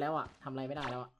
แล้วอะทำอะไรไม่ได้แล้วอะ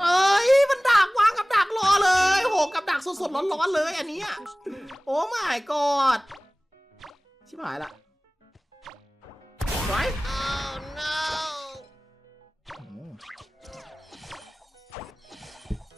เอ้ย มันดักวางกับดักรอเลยโหกับดักสดๆร้อนๆเลยอันเนี้ยโอ้ my god ชิบหายละไว้ Oh no! อืม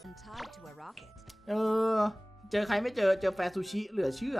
And tied to a rocket. เออ เจอใครไม่เจอ เจอแฟร์ซูชิเหลือเชื่อ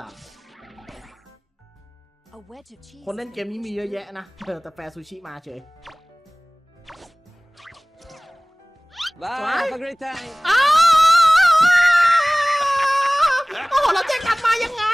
คนเล่นเกมนี้มีเยอะแยะนะเออแต่แฟร์ซูชิมาเฉย Bye. Why? Have a great time. อ้าวโอ้โหเราแจกกันมายังไง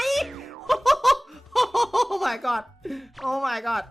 โอ้ my god โอ้ my god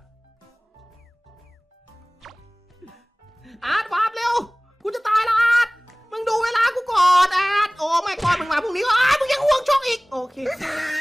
อาร์ตวาร์ปเร็ว กูจะตายและอาร์ตมึงดูเวลากูก่อนอาร์ตโอ้ my god มึงมาพรุ่งนี้ก็อาร์ตมึงยังห่วงช่องอีก โอเคอาร์ตอาร์ต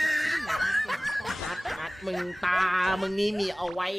มึงตา มึงนี่มีเอาไว้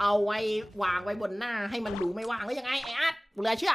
เอาไว้วางไว้บนหน้า ให้มันดูไม่ว่างแล้วยังไงไอ้อาร์ตกูเลยเชื่อ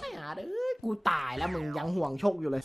ไม่อาร์ตเอ้ยกูตายแล้วมึงยังห่วงโชคอยู่เลย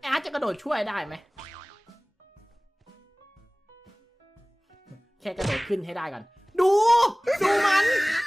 ไอ้อาร์ตจะกระโดดช่วยได้ไหมแค่กระโดดขึ้นให้ได้ก่อน ดู ดูมัน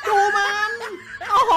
ดูมัน โอ้โห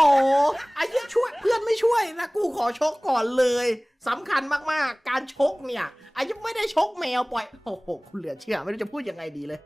ไอ้เหี้ยช่วยเพื่อนไม่ช่วยนะกูขอชกก่อนเลยสำคัญมากๆ การชกเนี่ยไอ้ยังไม่ได้ชกแมวปล่อยโอ้โหคุณเหลือเชื่อไม่รู้จะพูดยังไงดีเลย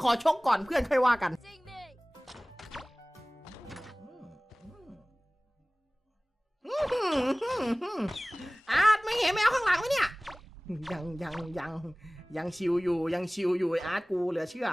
ขอชกก่อนเพื่อนค่อยว่ากัน Sing me. อาร์ตไม่เห็นแมวข้างหลังไหมเนี่ย ยังยังยังยังชิวอยู่ยังชิวอยู่ไอ้อาร์ตกูเหลือเชื่อ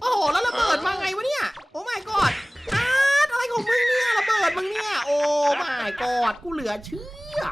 โอ้โห แล้วระเบิดมาไงวะเนี่ย โอ้ my god อาร์ตอะไรของมึงเนี่ยระเบิ ดมึงเนี่ย โอ้ my god กูเหลือเชื่อ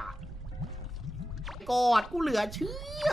กอดกูเหลือเชื่อ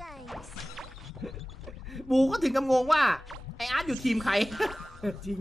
Thanks. บูก็ถึงกับงงว่า ไออาร์ตอยู่ทีมใคร จริง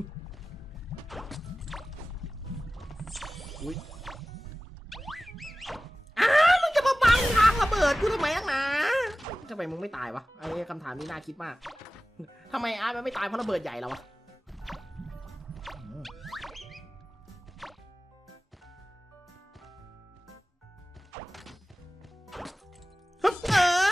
อุ้ยอ้าวมึงจะมาบังทางระเบิดกูทำไมนักหนาทำไมมึงไม่ตายวะไอ้คำถามนี้น่าคิดมากทำไมอาร์ตมันไม่ตายเพราะระเบิดใหญ่แล้ววะ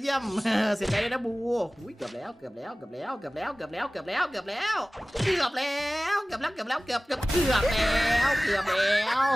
เยี่ยม เสร็จใจเลยนะบูอุ้ยเกือบแล้วเกือบแล้วเกือบแล้วเกือบแล้วเกือบแล้วเกือบแล้วเกือบแล้วเกือบแล้วเกือบแล้วเกือบแล้วเกือบเกือบเกือบแล้วเกือบแล้ว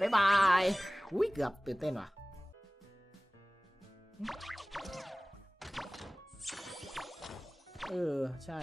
บ๊ายบายอุ้ยเกือบตื่นเต้นว่ะเออใช่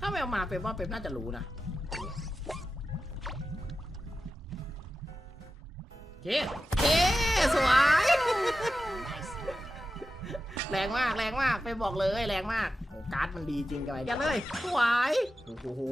ถ้าไม่เอามาเป็นว่าเป็นน่าจะรู้นะ เคโอเคสวยแรงมากแรงมากไปบอกเลยแรงมากโอ้การ์ดมันดีจริงกันไปยันเลยสวยโอ้โห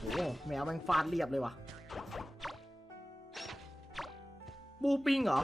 โอ้โหแมวแมันฟาดเรียบเลยว่ะบูปิงเหรอ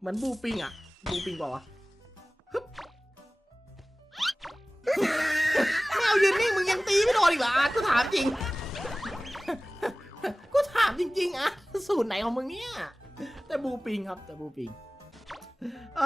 เหมือนบูปิงอะบูปิงเปล่าวะฮึบแมวยืนนิ่งมึงยังตีไม่โดนอีกเหรออาร์ตกูถามจริงกูถามจริงๆอะสูตรไหนของมึงเนี่ย แต่บูปิงครับ แต่บูปิงเอ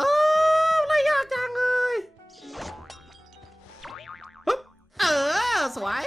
ออะไรยากจังเลยฮึบเออ สวย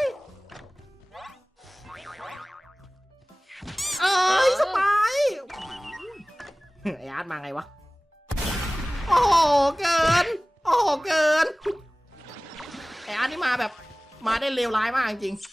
เอ้ยสไปร์ไออาร์ตมาไงวะ โอ้โห เกิน โอ้โห เกิน ไออาร์ตนี่มาแบบ มาได้เลวร้ายมากจริงๆ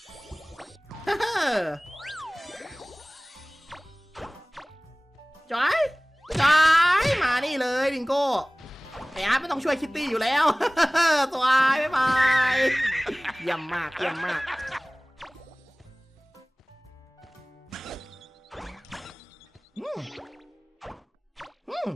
จอยจอยมานี่เลยดิงโก้ไออาร์ตไม่ต้องช่วยคิตตี้อยู่แล้ว สวายบ๊ายบายเยี่ยมมากเยี่ยมมาก อืมอืม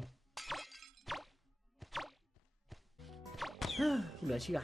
เฮ้อเหลือเชื่อ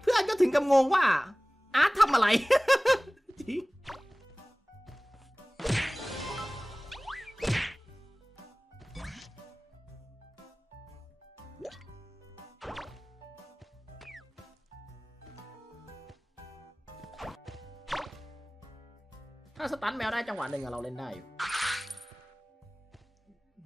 เพื่อนก็ถึงกับงงว่าอาร์ตทำอะไร ตันแมวได้จังหวะหนึ่งเราเล่นได้อยู่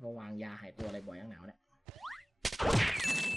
ระวังยาหายตัวอะไรบ่อยยังหนาวเนี่ย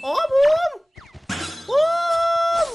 โอ้บูมบูม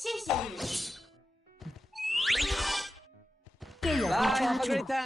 ชิชิเก่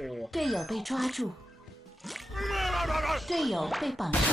队友被抓住，队友被绑上。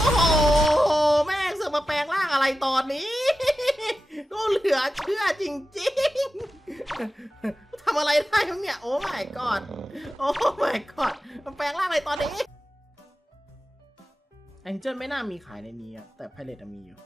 โอ้โห แม่งเสือกมาแปลงร่างอะไรตอนนี้ ก็เหลือเชื่อจริงๆ ทำอะไรได้มั้งเนี่ย โอ้ my god โอ้ my god มันแปลงร่างอะไรตอนนี้แองเจิลไม่น่ามีขายในนี้อะแต่ไพเรตมีอยู่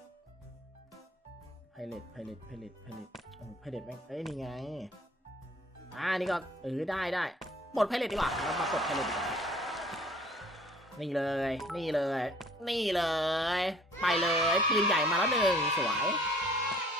ไพเรตไพเรตไพเรตไพเรตโอ้ไพเรตแม่งเอ้ย นี่ไง อ่า นี่ก็เออได้ได้ ปลดไพเรตดีกว่าเรามาปลดไพเรตดีกว่านี่เลย นี่เลย นี่เลย ไปเลยปืนใหญ่มาแล้วหนึ่งสวย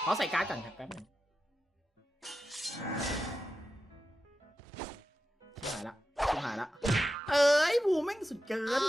ขอใส่การ์ดก่อนครับแป๊บหนึงชิบหายละชิบหายละ เอ้ยบูแม่งสุดเกิน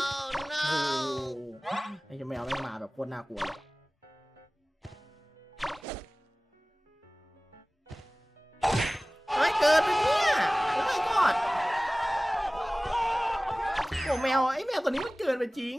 โอ้โหไอ้เจ้าแมวแม่งมาแบบโคตรน่ากลัว แมว ไอ้แมวตัวนี้มันเกินไปจริง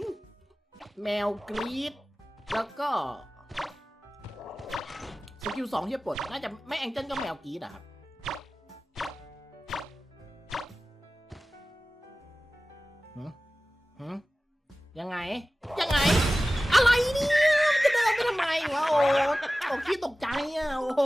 แมวกรีด แล้วก็ สกิลสองที่จะปลด น่าจะไม่แองเจิลก็แมวกรีดอะครับ หืมหืมยังไง ยังไง อะไรเนี่ยมันจะเดินไปทำไมวะโอ้โอ้ขี้ตกใจอ่ะ โอ้โห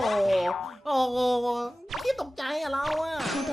โอ้โหขี้ตกใจอ่ะเราอ่ะ 出动，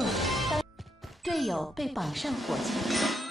队友被绑上火枪。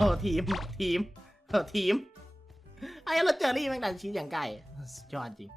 โอ้ทีมทีมเออทีมไอ้เราเจอรี่แม่งดันชีสอย่างไก่สุดยอดจริง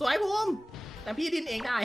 สวยภูมิแต่พี่ดินเองได้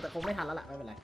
แต่คงไม่ทันแล้วล่ะ ไม่เป็นไร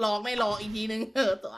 หลอกไม่หลอกอีกทีนึงเออสว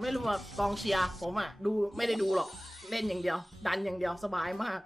ไม่รู้ว่ากองเชียร์ผมอะ ดูไม่ได้ดูหรอก เล่นอย่างเดียว ดันอย่างเดียวสบายมาก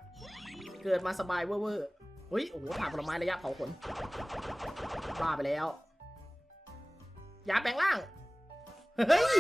เกิดมาสบายเวอวอร์เฮ้ย โอ้โหผ่านผลไม้ระยะเผาขนบ้าไปแล้วอย่าแปลงร่าง เฮ้ย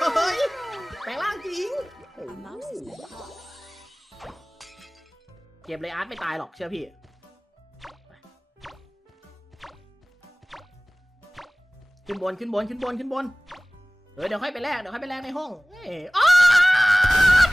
เฮ้ย แปลงร่างจริงเก็บเลยอาร์ตไม่ตายหรอกเชื่อพี่ขึ้นบนขึ้นบนขึ้นบนขึ้นบน เออเดี๋ยวค่อยไปแลกเดี๋ยวค่อยไปแลกในห้องเอ้ยอ้าว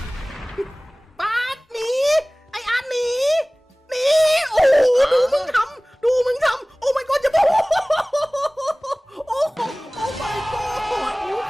ปาดหนีไออาร์ตหนีหนีโอ้โหดูมึงทำดูมึงทำโอ้ my god จะบอกโอ้โหโอ้ my god โอ้โห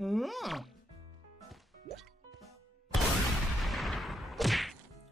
อืม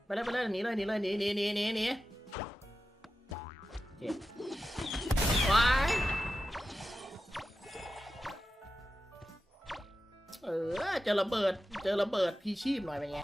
ไปเลยไปเลยหนีเลยหนีเลยหนีหนีหนีหนี หนีโอเคไว้เออเจอระเบิด เจอระเบิดพีชีพหน่อยเป็นไง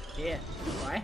โอเคไว้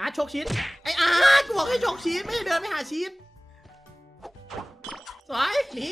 อาร์ตชกชีสไออาร์ตกูบอกให้ชกชีสไม่เดินไปหาชีสสวยหนี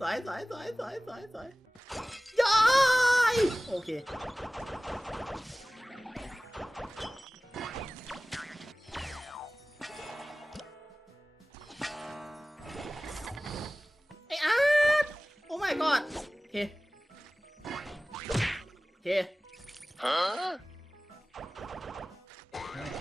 สายสายสายสายสายสายยายโอเคไออาร์ตโอ้ my god โอเคโอเค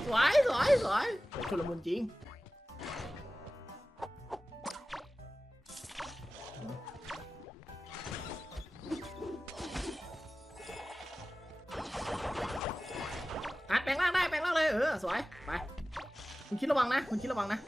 สวยสวยสวยโอ้ชุลมุนจริง คุณคิดระวังนะ คุณคิดระวังนะ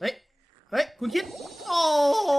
เฮ้ย เฮ้ย คุณคิด โอ้โห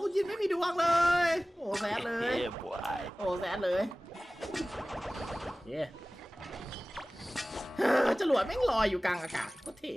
คุณคิดไม่มีดวงเลย โอ้แซดเลย Yeah, boy. โอ้แซดเลยเย้เฮ้อจรวดแม่งลอยอยู่กลางอากาศโคตรเท่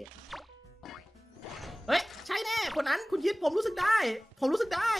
นั้นคุณยิดผมรู้สึกได้ ผมรู้สึกได้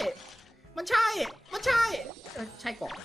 มันใช่ มันใช่เออใช่ก่อน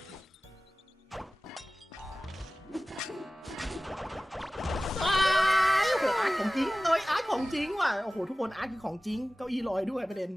โอ้โหทุกคนอาร์ตคือของจริงเก้าอี้ลอยด้วยประเด็น